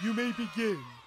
You may begin.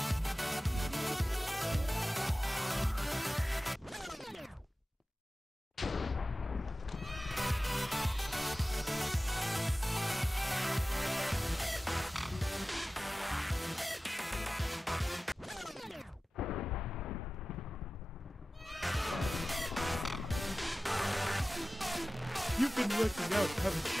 You've been working out, haven't you?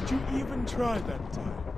Did you even try that time?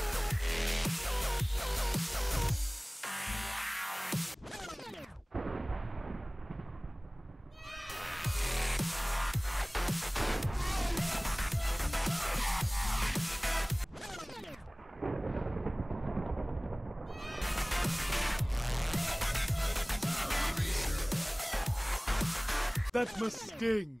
That must sting.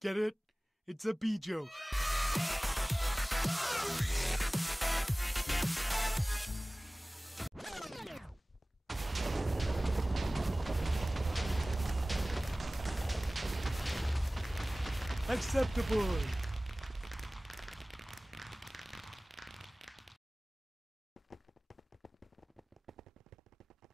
Get it? It's a bee joke. Acceptable.